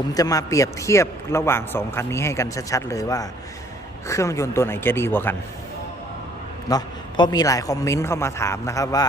ผมจะมาเปรียบเทียบระหว่างสองคันนี้ให้กันชัดๆเลยว่า เครื่องยนต์ตัวไหนจะดีกว่ากันเนาะเพราะมีหลายคอมเมนต์เข้ามาถามนะครับว่า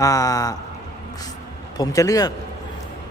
อ่าผมจะเลือก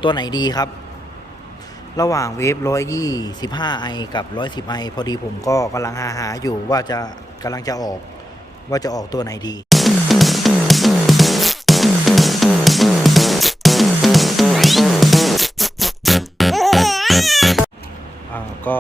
ตัวไหนดีครับ ระหว่างเวฟร้อยยี่สิบห้าไอกับร้อยสิบไอพอดีผมก็กำลังหาหาอยู่ว่าจะกำลังจะออกว่าจะออกตัวไหนดี ก็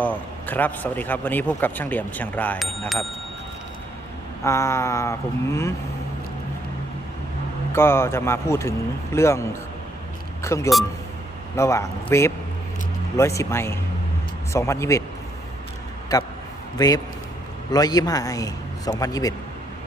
ครับสวัสดีครับวันนี้พบกับช่างเดี่ยมเชียงรายนะครับอ่าผมก็จะมาพูดถึงเรื่องเครื่องยนต์ระหว่างเวฟ110ไอ2021 กับเวฟ125ไอ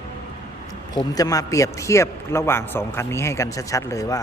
2021 ผมจะมาเปรียบเทียบระหว่างสองคันนี้ให้กันชัด ๆ เลยว่า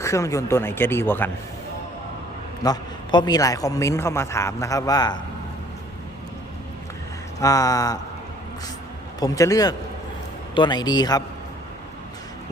เครื่องยนต์ตัวไหนจะดีกว่ากันเนาะ เพราะมีหลายคอมเมนต์เข้ามาถามนะครับว่าอ่า ผมจะเลือกตัวไหนดีครับ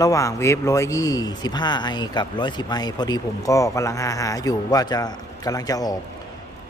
ระหว่างเวฟร้อยยี่สิบห้าไอกับร้อยสิบไอพอดีผมก็กำลังหาหาอยู่ว่าจะกำลังจะออก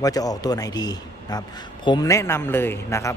ว่าจะออกตัวไหนดีนะครับ ผมแนะนำเลยนะครับ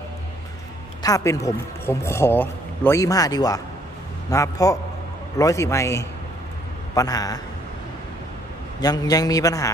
ถ้าเป็นผมผมขอร้อยยี่ห้าดีกว่านะครับ เพราะร้อยสิบไอปัญหายังยังมีปัญหา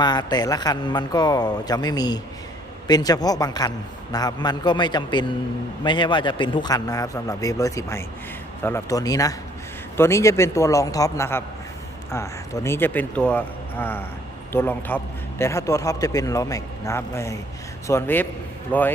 มาแต่ละคันมันก็จะไม่มีเป็นเฉพาะบางคันนะครับ มันก็ไม่จำเป็นไม่ใช่ว่าจะเป็นทุกคันนะครับสำหรับเวฟร้อยสิบไอสำหรับตัวนี้นะ ตัวนี้จะเป็นตัวรองท็อปนะครับอ่าตัวนี้จะเป็นตัวอ่าตัวรองท็อปแต่ถ้าตัวท็อปจะเป็นล้อแม็กนะครับส่วนเวฟร้อย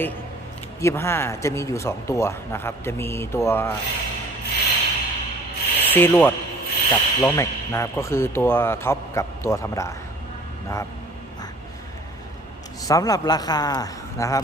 ยี่ห้าจะมีอยู่ 2 ตัวนะครับ จะมีตัวซีลวดกับล้อแม็กนะครับ ก็คือตัวท็อปกับตัวธรรมดา นะครับสำหรับราคานะครับ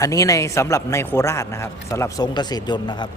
อันนี้ในสำหรับในโคราชนะครับสำหรับทรงเกษตรยนต์นะครับ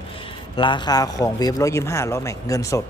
ราคาของเวฟร้อยยี่ห้าล้อแม็กเงินสด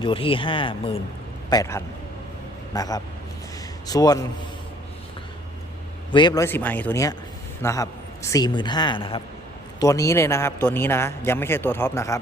อยู่ที่ห้าหมื่นแปดพันนะครับ ส่วนเวฟร้อยสิบไอตัวเนี้ยนะครับสี่หมื่นห้านะครับ ตัวนี้เลยนะครับ ตัวนี้นะ ยังไม่ใช่ตัวท็อปนะครับ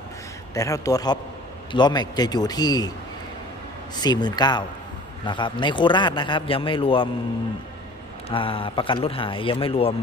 แต่ถ้าตัวท็อปล้อแม็กจะอยู่ที่49,000นเก้าะครับในโคราชนะครับยังไม่รวมประกันรถหายยังไม่รวม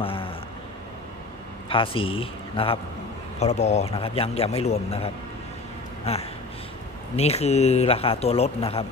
ภาษีนะครับพรบนะครับยังยังไม่รวมนะครับอะนี่คือราคาตัวรถนะครับ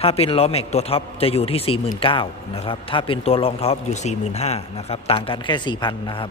ถ้าเป็นล้อแม็กตัวท็อปจะอยู่ที่ 49,000นะครับถ้าเป็นตัวรองท็อปอยู่ 45,000นะครับต่างกันแค่ 4,000นะครับ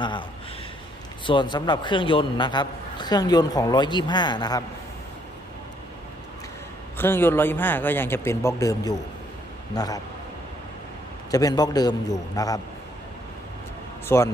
อ้าวส่วนสำหรับเครื่องยนต์นะครับ เครื่องยนต์ของ 125 นะครับ เครื่องยนต์ 125 ก็ยังจะเป็นบล็อกเดิมอยู่นะครับ จะเป็นบล็อกเดิมอยู่นะครับ ส่วน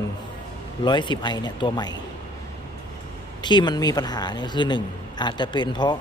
110i เนี่ยตัวใหม่ ที่มันมีปัญหาเนี่ยคือหนึ่งอาจจะเป็นเพราะ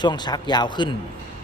ช่วงชักยาวขึ้น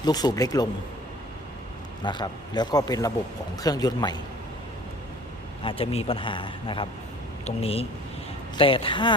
ลูกสูบเล็กลงนะครับ แล้วก็เป็นระบบของเครื่องยนต์ใหม่ อาจจะมีปัญหานะครับ ตรงนี้ แต่ถ้า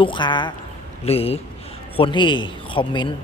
ลูกค้าหรือ คนที่คอมเมนต์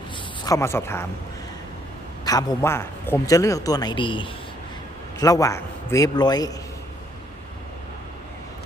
เข้ามาสอบถาม ถามผมว่าผมจะเลือกตัวไหนดี ระหว่างเวฟร้อย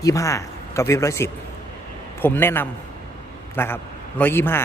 ยี่ห้ากับเวฟร้อยสิบผมแนะนำนะครับร้อยยี่ห้า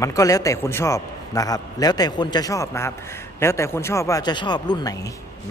มันก็แล้วแต่คนชอบนะครับ แล้วแต่คนจะชอบนะครับ แล้วแต่คนชอบว่าจะชอบรุ่นไหน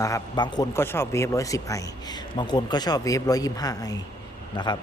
นะครับ บางคนก็ชอบเวฟร้อยสิบไอบางคนก็ชอบเวฟร้อยยี่ห้าไอนะครับ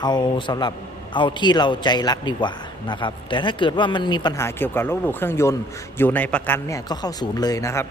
เอาสำหรับ เอาที่เราใจรักดีกว่านะครับ แต่ถ้าเกิดว่ามันมีปัญหาเกี่ยวกับระบบเครื่องยนต์ อยู่ในประกันเนี่ยก็เข้าศูนย์เลยนะครับ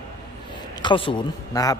เข้าศูนย์นะครับ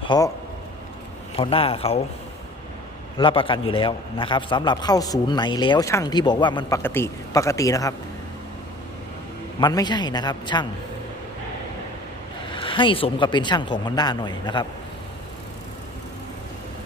เพราะ Honda เขารับประกันอยู่แล้วนะครับสำหรับเข้าศูนย์ไหนแล้วช่างที่บอกว่ามันปกติปกตินะครับ มันไม่ใช่นะครับช่าง ให้สมกับเป็นช่างของ Honda หน่อยนะครับ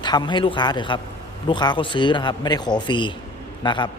ทำให้ลูกค้าเถอะครับ ลูกค้าเขาซื้อนะครับ ไม่ได้ขอฟรี นะครับ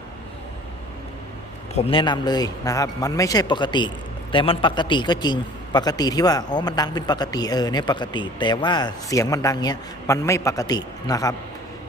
ผมแนะนำเลยนะครับ มันไม่ใช่ปกติ แต่มันปกติก็จริงปกติที่ว่าอ๋อมันดังเป็นปกติเออเนี่ยปกติ แต่ว่าเสียงมันดังเงี้ยมันไม่ปกตินะครับ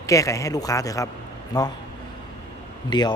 แก้ไขให้ลูกค้าเถอะครับเนาะเดี๋ยว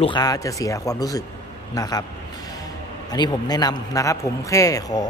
ลูกค้าจะเสียความรู้สึกนะครับ อันนี้ผมแนะนำนะครับ ผมแค่ขอ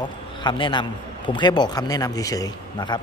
คำแนะนำผมแค่บอกคำแนะนำเฉยๆนะครับ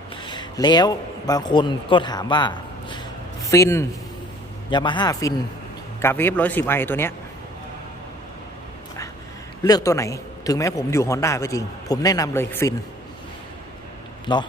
แล้วบางคนก็ถามว่าฟิน ยามาฮ่าฟินกับเวฟร้อยสิบไอตัวเนี้ย เลือกตัวไหน ถึงแม้ผมอยู่ Honda ก็จริง ผมแนะนำเลยฟิน เนาะ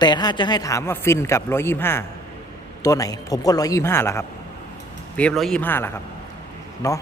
แต่ถ้าจะให้ถามว่าฟินกับ125ตัวไหน ผมก็125ล่ห้าละครับเวฟ125ล่ห้าละครับ เนาะ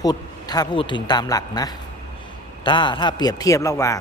พูดถ้าพูดถึงตามหลักนะ ถ้าถ้าเปรียบเทียบระหว่าง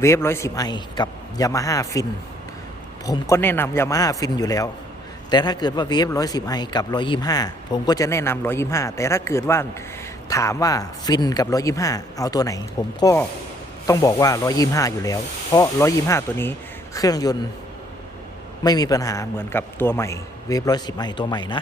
เวฟ110 i กับ Yamaha ฟินผมก็แนะนำ Yamaha ฟินอยู่แล้ว แต่ถ้าเกิดว่าเวฟ110 i กับ 125 ผมก็จะแนะนำ125 แต่ถ้าเกิดว่าถามว่าฟินกับ 125 เอาตัวไหน ผมก็ต้องบอกว่า 125 อยู่แล้ว เพราะ 125 ตัวนี้เครื่องยนต์ไม่มีปัญหาเหมือนกับตัวใหม่ เวฟ110 i ตัวใหม่นะ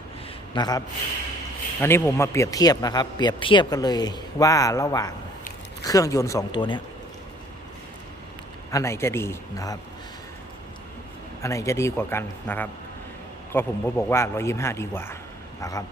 นะครับ อันนี้ผมมาเปรียบเทียบนะครับ เปรียบเทียบกันเลยว่าระหว่างเครื่องยนต์สองตัวเนี้ยอันไหนจะดีนะครับ อันไหนจะดีกว่ากันนะครับ ก็ผมก็บอกว่า 125 ดีกว่านะครับ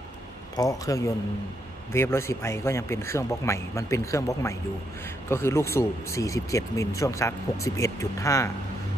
เพราะเครื่องยนต์เวฟ110 i ก็ยังเป็นเครื่องบล็อกใหม่ มันเป็นเครื่องบล็อกใหม่อยู่ ก็คือลูกสูบ 47 มิล ช่วงชัก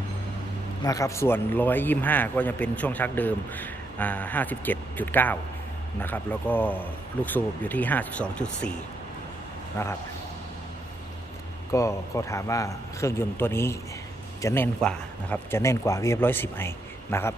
61.5 นะครับ ส่วน 125 ก็ยังเป็นช่วงชักเดิมอ่า57.9 นะครับ แล้วก็ลูกสูบอยู่ที่ 52.4 นะครับ ก็ก็ถามว่าเครื่องยนต์ตัวนี้จะแน่นกว่านะครับ จะแน่นกว่าเรียบร้อยสิบไอนะครับ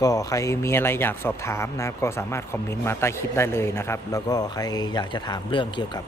ก็ใครมีอะไรอยากสอบถามนะก็สามารถคอมเมนต์มาใต้คลิปได้เลยนะครับ แล้วก็ใครอยากจะถามเรื่องเกี่ยวกับ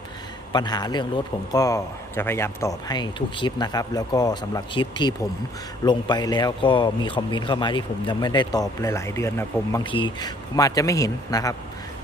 ปัญหาเรื่องรถผมก็จะพยายามตอบให้ทุกคลิปนะครับ แล้วก็สำหรับคลิปที่ผมลงไปแล้วก็มีคอมเมนต์เข้ามาที่ผมยังไม่ได้ตอบหลาย ๆ เดือนนะผมบางทีผมอาจจะไม่เห็นนะครับ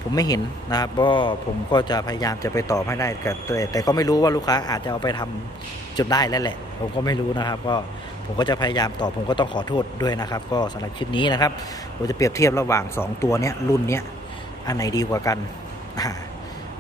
ผมไม่เห็นนะครับก็ผมก็จะพยายามจะไปตอบให้ได้แต่แต่ก็ไม่รู้ว่าลูกค้าอาจจะเอาไปทำจนได้แล้วแหละ ผมก็ไม่รู้นะครับ ก็ ผมก็จะพยายามตอบผมก็ต้องขอโทษด้วยนะครับ ก็สำหรับคลิปนี้นะครับผมจะเปรียบเทียบระหว่าง 2 ตัวเนี้ยรุ่นเนี้ยอันไหนดีกว่ากัน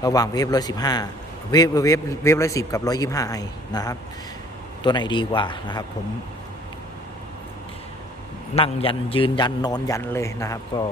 ระหว่างเวฟร้อยสิบห้าเวฟเวฟเวฟร้อยสิบกับร้อยยี่ห้าไอนะครับ ตัวไหนดีกว่านะครับ ผม นั่งยันยืนยันนอนยันเลยนะครับ ก็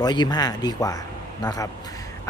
ร้อยยี่ห้าดีกว่านะครับ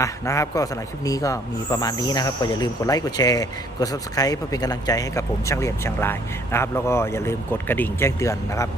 อะนะครับก็สำหรับคลิปนี้ก็มีประมาณนี้นะครับ ก็อย่าลืมกดไลค์กดแชร์กด subscribe เพื่อเป็นกำลังใจให้กับผมช่างเหลี่ยมช่างลายนะครับ แล้วก็อย่าลืมกดกระดิ่งแจ้งเตือนนะครับ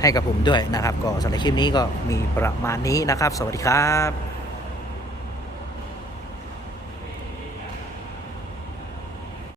ให้กับผมด้วยนะครับ ก็สำหรับคลิปนี้ก็มีประมาณนี้นะครับ สวัสดีครับ